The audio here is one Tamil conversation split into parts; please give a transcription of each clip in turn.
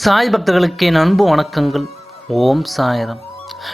சாய் பக்தர்களுக்கு என் அன்பு வணக்கங்கள். ஓம் சாயரம்.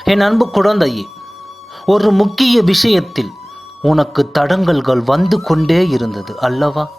என் அன்பு குழந்தையே ஒரு முக்கிய விஷயத்தில் உனக்கு தடங்கல்கள் வந்து கொண்டே இருந்தது அல்லவா?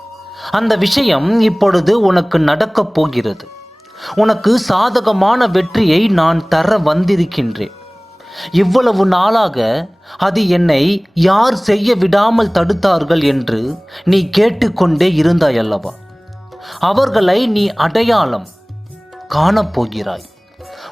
அந்த விஷயம் இப்பொழுது உனக்கு நடக்கப் போகிறது. உனக்கு சாதகமான வெற்றியை நான் தர வந்திருக்கின்றேன். இவ்வளவு நாளாக அது என்னை யார் செய்ய விடாமல் தடுத்தார்கள் என்று நீ கேட்டுக்கொண்டே இருந்தாய் அல்லவா? அவர்களை நீ அடையாளம் காணப்போகிறாய்.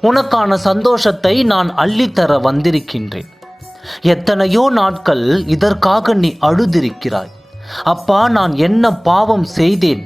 உனக்கான சந்தோஷத்தை நான் அள்ளித்தர வந்திருக்கின்றேன். எத்தனையோ நாட்கள் இதற்காக நீ அழுதிருக்கிறாய். அப்பா நான் என்ன பாவம் செய்தேன்?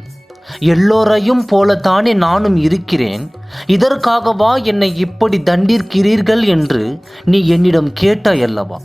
எல்லோரையும் போலத்தானே நானும் இருக்கிறேன். இதற்காகவா என்னை இப்படி தண்டிருக்கிறீர்கள் என்று நீ என்னிடம் கேட்டாய் அல்லவா?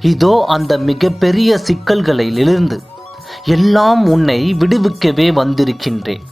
இதோ அந்த மிகப்பெரிய சிக்கல்களிலிருந்து எல்லாம் உன்னை விடுவிக்கவே வந்திருக்கின்றேன்.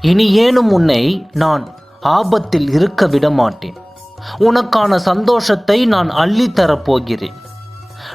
இனி ஏனும் உன்னை நான் ஆபத்தில் இருக்க விட மாட்டேன் உனக்கான சந்தோஷத்தை நான் அள்ளித்தரப் போகிறேன்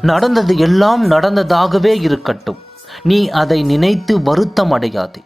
நடந்தது எல்லாம் நடந்ததாகவே இருக்கட்டும். நீ அதை நினைத்து வருத்தம் அடையாதே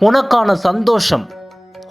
உனக்கான சந்தோஷம்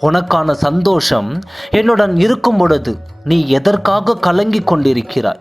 உனக்கான சந்தோஷம் என்னுடன் இருக்கும் பொழுது நீ எதற்காக கலங்கிக் கொண்டிருக்கிறாய்?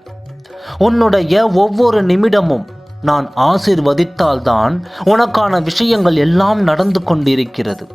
உன்னுடைய ஒவ்வொரு நிமிடமும் நான் ஆசிர்வதித்தால்தான் உனக்கான விஷயங்கள் எல்லாம் நடந்து கொண்டிருக்கிறது.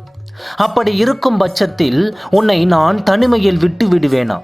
அப்படி இருக்கும் பட்சத்தில் உன்னை நான் தனிமையில் விட்டு விடுவேனா?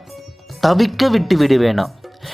தவிக்க விட்டு விடுவேனா?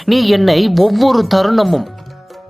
நீ என்னை ஒவ்வொரு தருணமும்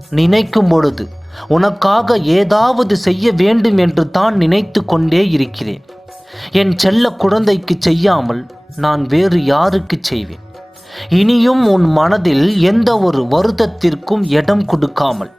நினைக்கும் பொழுது உனக்காக ஏதாவது செய்ய வேண்டும் என்று தான் நினைத்து கொண்டே இருக்கிறேன். என் செல்ல குழந்தைக்கு செய்யாமல் நான் வேறு யாருக்கு செய்வேன்? இனியும் உன் மனதில் எந்த ஒரு வருத்தத்திற்கும் இடம் கொடுக்காமல்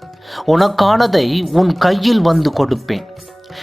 உனக்கானதை உன் கையில் வந்து கொடுப்பேன்.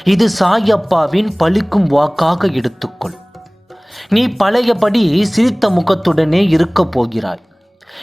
இது சாயப்பாவின் பழிக்கும் வாக்காக எடுத்துக்கொள். நீ பழையபடி சிரித்த முகத்துடனே இருக்கப் போகிறாய்.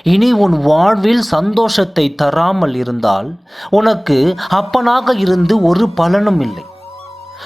இனி உன் வாழ்வில் சந்தோஷத்தை தராமல் இருந்தால் உனக்கு அப்பனாக இருந்து ஒரு பலனும் இல்லை.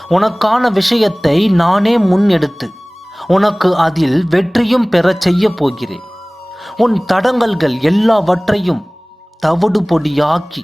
உனக்கான விஷயத்தை நானே முன்னெடுத்து உனக்கு அதில் வெற்றியும் பெறச் செய்ய போகிறேன். உன் தடங்கல்கள் எல்லாவற்றையும் தவிடு பொடியாக்கி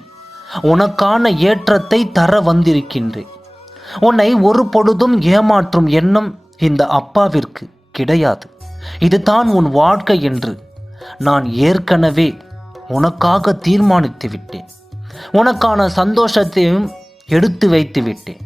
உனக்கான ஏற்றத்தை தர வந்திருக்கின்றேன். உன்னை ஒரு பொழுதும் ஏமாற்றும் எண்ணம் இந்த அப்பாவிற்கு கிடையாது. இதுதான் உன் வாழ்க்கை என்று நான் ஏற்கனவே உனக்காக தீர்மானித்து விட்டேன். உனக்கான சந்தோஷத்தையும் எடுத்து வைத்து விட்டேன்.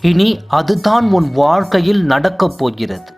இனி அதுதான் உன் வாழ்க்கையில் நடக்கப் போகிறது.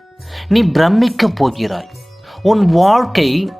நீ பிரமிக்கப் போகிறாய். உன் வாழ்க்கை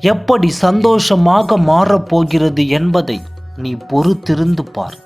எப்படி சந்தோஷமாக மாறப்போகிறது என்பதை நீ பொறுத்திருந்து பார்.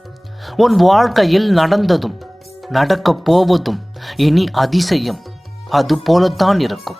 உன் வாழ்க்கையில் நடந்ததும் நடக்கப் போவதும் இனி அதிசயம். அது போலத்தான் இருக்கும்.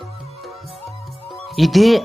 இதே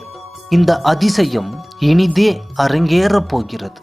இந்த அதிசயம் இனிதே அரங்கேற போகிறது.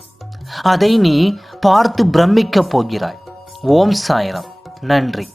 அதை நீ பார்த்து பிரமிக்கப் போகிறாய். ஓம் சாய்ராம். நன்றி.